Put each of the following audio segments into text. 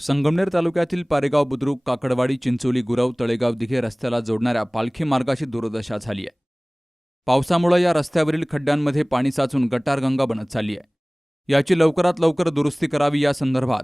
संगमनेर तालुक्यातील पारेगाव बुद्रुक काकडवाडी चिंचोली गुरव तळेगाव दिघे रस्त्याला जोडणाऱ्या पालखी मार्गाची दुर्दशा झाली आहे. पावसामुळे या रस्त्यावरील खड्ड्यांमध्ये पाणी साचून गटारगंगा बनत चालली आहे. याची लवकरात लवकर दुरुस्ती करावी या संदर्भात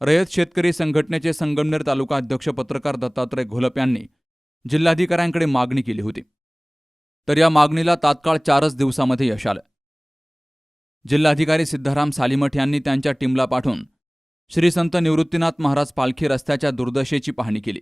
रयत शेतकरी संघटनेचे संगमनेर तालुका अध्यक्ष पत्रकार दत्तात्रय घोलप यांनी जिल्हाधिकाऱ्यांकडे मागणी केली होती. तर या मागणीला तात्काळ चारच दिवसामध्ये यश आलं. जिल्हाधिकारी सिद्धाराम सालिमठ यांनी त्यांच्या टीमला पाठवून श्री संत निवृत्तीनाथ महाराज पालखी रस्त्याच्या दुर्दशेची पाहणी केली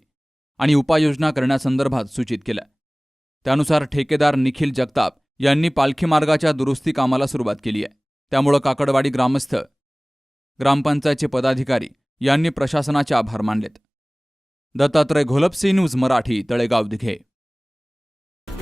आणि उपाययोजना करण्यासंदर्भात सूचित केलं. त्यानुसार ठेकेदार निखिल जगताप यांनी पालखी मार्गाच्या दुरुस्ती कामाला सुरुवात केली आहे. त्यामुळं काकडवाडी ग्रामस्थ ग्रामपंचायतचे पदाधिकारी यांनी प्रशासनाचे आभार मानलेत. दत्तात्रय घोलपसी न्यूज मराठी तळेगाव दिघे.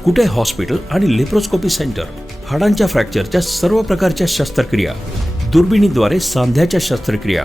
कुठे हॉस्पिटल आणि लेप्रोस्कोपी सेंटर? हाडांच्या फ्रॅक्चरच्या सर्व प्रकारच्या शस्त्रक्रिया. दुर्बिणीद्वारे सांध्याच्या शस्त्रक्रिया.